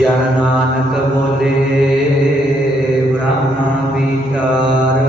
जन नानक बोले ब्रह्म विचार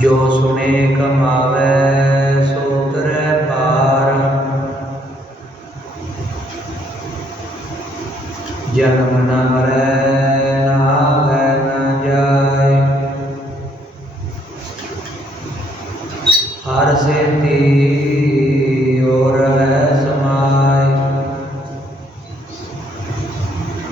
जो सुने कमावे सोतर पार। जन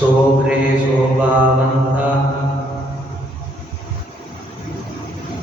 शोभ्रे शोभावंत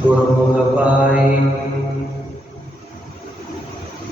गुरुमुखपाई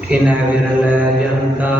किन विरल जनता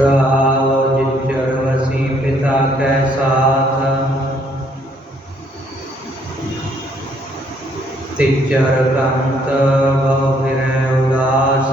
आओ पिता के साथ। तिचर कंत बहु उदास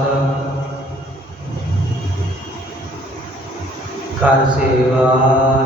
कर सेवा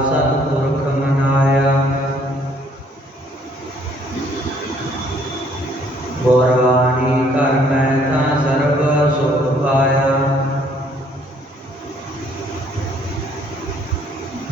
सत्य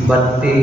बत्ते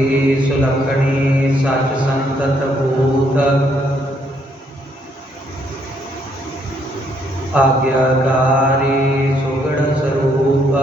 सुलक्षणे सच संततभूत आज्ञाकारे सुगणस्वरूप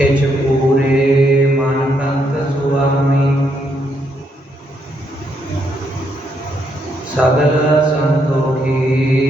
यच पूरे मानकंत स्वामी। सगल संतोखी।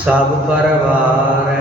ਸਭ ਪਰਵਾਰ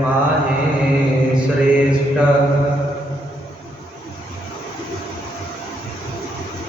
ਮਾਹੇ ਸ੍ਰੇਸ਼ਟ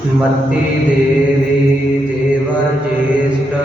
ਮਤੀ ਦੇਵੀ ਦੇਵਰ ਜੇਸ਼ਟ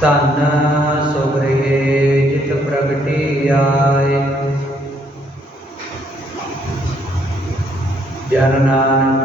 ਤਨ ਸੁਗਰੇ ਜਿਤ ਪ੍ਰਗਟੀ ਆਏ ਜਨ ਨਾਨਕ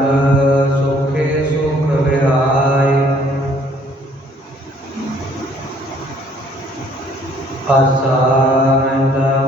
ਸੁਖੇ ਸੁਖ ਵਿਹਾਏ Asanda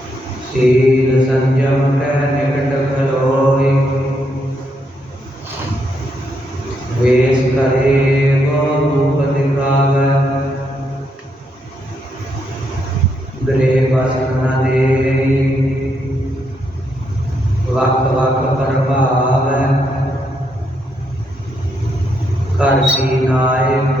ਕਰ ਸੀ ਨਾਇਕ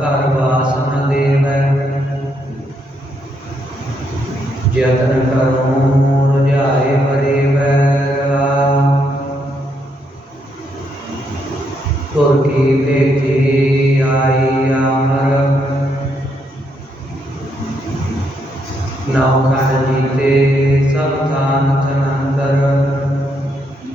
ਕਰ ਵਾਸਨ ਦੇਵੈ ਜਤਨ ਕਰੂੰ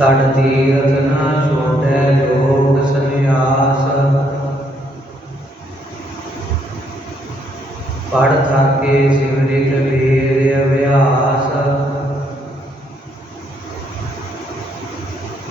ਤੜ ਤੀਰਥ ਨਾ ਛੋਟੈ ਜੋਗ ਸੰਨਿਆਸ। ਪੜ ਥਾਕੇ ਸਿਮਰਿਤ ਵੇਦ ਅਭਿਆਸ।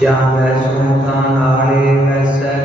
ਜਾਂ ਵੈ ਸੁਨਤਾ ਨਾਲੇ ਵੈਸੈ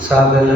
ਸਗਲ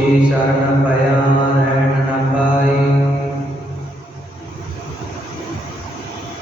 ਜੀ ਸ਼ਰਨ ਪਿਆ ਰਹਿਣ ਨ ਪਾਈ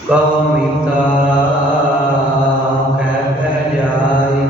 ਕਉ ਮਿਤਾ ਕਹਿ ਕਹਿ ਜਾਈ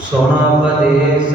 ਸੋਨਾ ਪਦੇਸ਼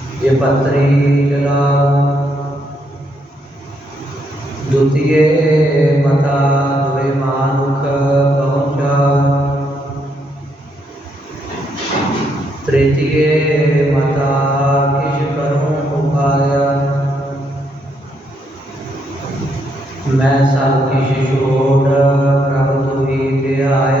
मैं सब किश छोड़ प्रभु विद्याय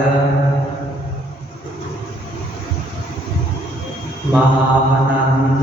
महानंद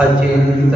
अचिंत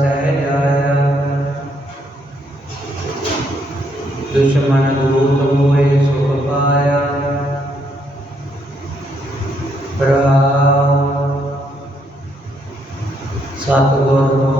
सहजाय दुश्मन दूत हुए सुख पाया। सतगुरु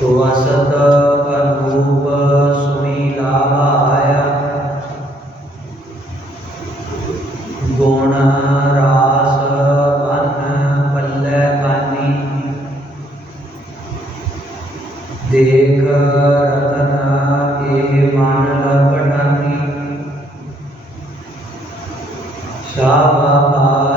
ધોવા સતત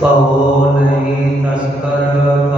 ਪਉ ਨਹੀਂ ਤਸਕਰ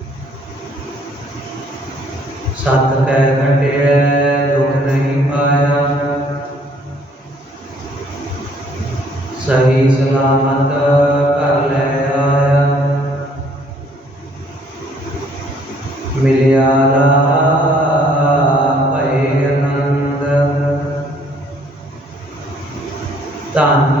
ਧੰਨ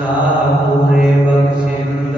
ਸਾਪੂਰੇ ਬਖਸ਼ਿੰਦ।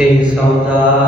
ਇਹ ਸੌਦਾ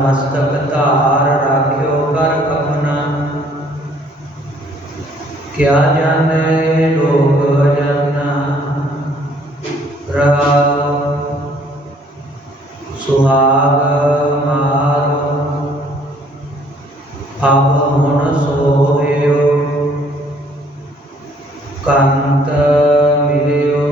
मस्तक धार राख्यो कर अपना। क्या जाने लोग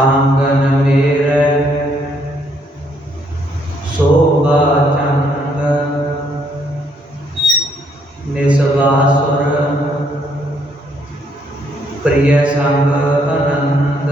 ਆਂਗਨ ਮੇਰੇ। ਸੋਭਾ ਚੰਗ ਨਿਸਵਾਸੁਰ ਪ੍ਰਿਯ ਸੰਗ ਅਨੰਦ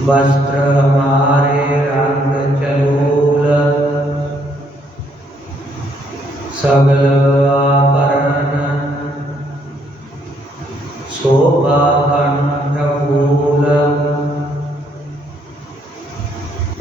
ਵਸਤਰ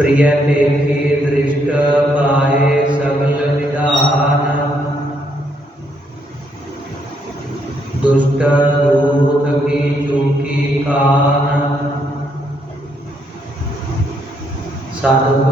प्रियलेखी दृष्ट पाए सकल विधान दुष्ट दूत की चूकी कान। साधु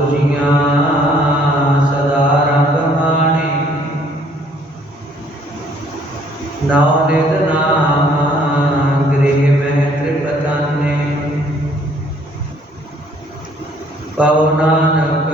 ਨਾਨਕ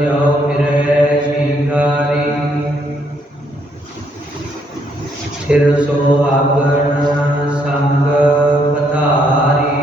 ਜੋ ਫਿਰੈ ਸ਼ਿੰਗਾਰੀ। ਫਿਰ ਸੋਹਾਗਣ ਸੰਗ ਪਧਾਰੀ।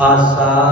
ਆਸਾ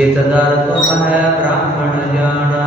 जितदर है ब्राह्मण जाना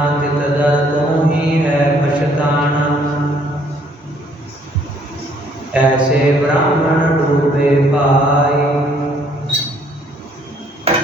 ही है पछताना। ऐसे ब्राह्मण डूबे पाए,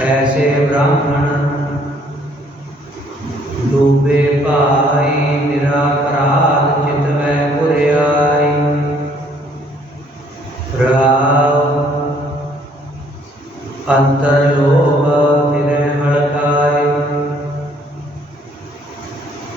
ऐसे ब्राह्मण डूबे पाए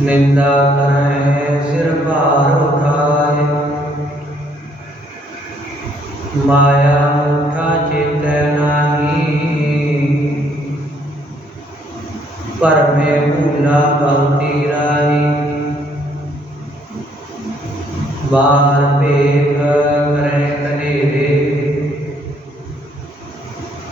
निंदा करें, सिर पार उठाए। माया का चित नाही। पर मैं भूला भक्ति राही। बाहर देख करें कनेरे।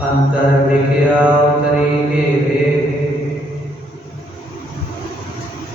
अंतर दिखया उतरी देर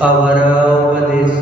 अवर उपदेश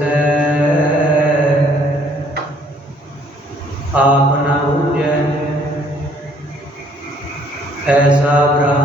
आपना जय ऐसा ब्रह्म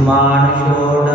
ਮਾਨ ਛੋੜ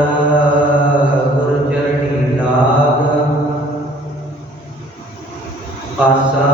ਗੁਰ ਚਰਣੀ ਲਾਗ। ਆਸਾ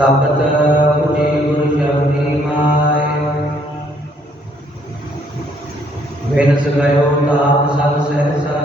ਤਪਤ ਪੁਜੀ ਗੁਰ ਸ਼ਬਦੀ ਮਾਏ। ਵਿਨਸ ਗਇਓ ਤਾਪ ਸਭ ਸਹਿਸਾ।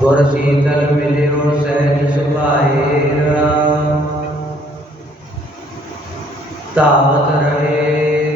ਗੁਰ ਸੀਤਲ ਮਿਲਿਓ ਸਹਿਜ ਸੁਭਾਏਰਾ ਧਾਵਤ ਰਹੇ,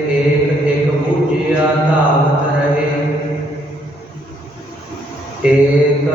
ਏਕ ਏਕ ਬੂਝਿਆ ਧਾਵਤ ਰਹੇ। ਏਕ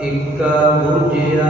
ਇੱਕ ਬੂਝਿਆ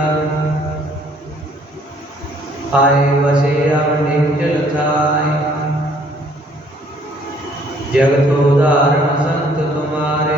आए वसेयम निचल थाय जगतोदाहरण संत तुम्हारे।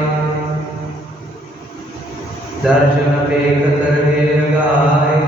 दर्शन पेख तरहे लगाए।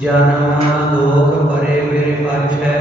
जन्म दोख परे मेरे पाछे।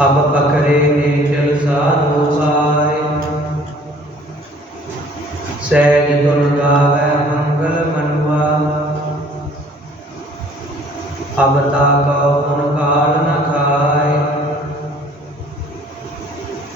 अब पकड़े नेचल साधु पाए सहज गुण गावे मंगल मन अब ताका फनकार न खाय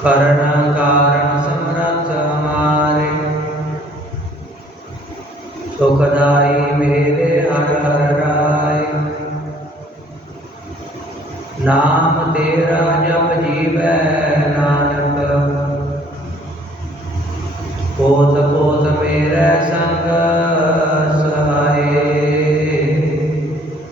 करण कारण समरथ हमारे सुखदाई मेरे हर हर राय। नाम